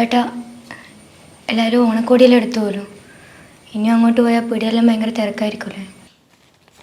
ഏട്ടാ എല്ലാവരും ഓണക്കോടിയെല്ലാം പോലും ഇനി അങ്ങോട്ട് പോയാൽ പിടിയെല്ലാം ഭയങ്കര തിരക്കായിരിക്കുമല്ലേ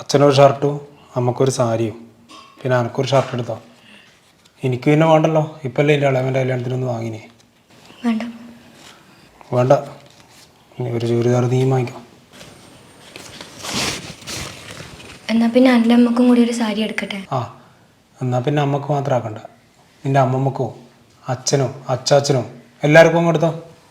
അച്ഛനൊരു ഷർട്ടും അമ്മക്കൊരു സാരിയും. പിന്നെ അനക്കൊരു ഷർട്ട് എടുത്തോ? എനിക്ക് പിന്നെ വേണ്ടല്ലോ. ഇപ്പല്ലേ ഇല്ല ഇളവന്റെ കല്യാണത്തിനൊന്ന് വാങ്ങിനേ. വേണ്ട. വേണ്ട. ഇനി ഒരു ചുരിദാർ നീ വാങ്ങിക്കോ. എന്നാ പിന്നെ എന്റെ അമ്മക്കും കൂടി ഒരു സാരി എടുക്കട്ടെ? ആ എന്നാൽ പിന്നെ അമ്മയ്ക്ക് മാത്രം ആക്കണ്ട. നിന്റെ അമ്മമ്മക്കോ അച്ഛനോ അച്ചാച്ചനോ എല്ലാവർക്കും അങ്ങ് എടുത്തോ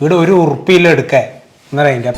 ഇവിടെ ഒരു ഉറുപ്പിയില്ല എടുക്കേ എന്നറിയാ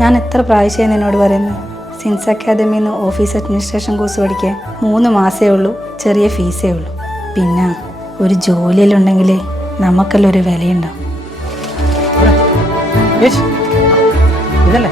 ഞാൻ എത്ര പ്രാവശ്യം എന്നോട് പറയുന്നു സിൻസ് അക്കാദമിയിൽ നിന്ന് ഓഫീസ് അഡ്മിനിസ്ട്രേഷൻ കോഴ്സ് പഠിക്കാൻ മൂന്ന് മാസേ ഉള്ളൂ ചെറിയ ഫീസേ ഉള്ളൂ. പിന്നെ ഒരു ജോലിയിലുണ്ടെങ്കിൽ നമുക്കെല്ലാം ഒരു വിലയുണ്ടാവും. ഇതല്ലേ?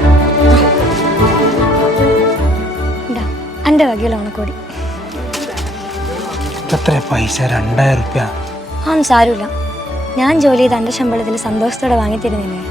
വകയിലാണ് എന്റെ ഓണക്കോടി എത്ര പൈസ? രണ്ടായിരം റുപ്യ ആ സാരമില്ല. ഞാൻ ജോലി ചെയ്ത് എന്റെ ശമ്പളത്തിൽ സന്തോഷത്തോടെ വാങ്ങിത്തരുന്നില്ലേ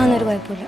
ആന്നൊരു കുഴപ്പമില്ല.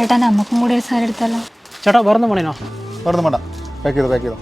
ഏട്ടാ നമുക്കും കൂടി ഒരു സാരി എടുത്താലോ? ചേട്ടാ വേറെ പോണേനോ വേറെ വേണ്ട. പാക്ക് ചെയ്തോ പാക്ക് ചെയ്തോ.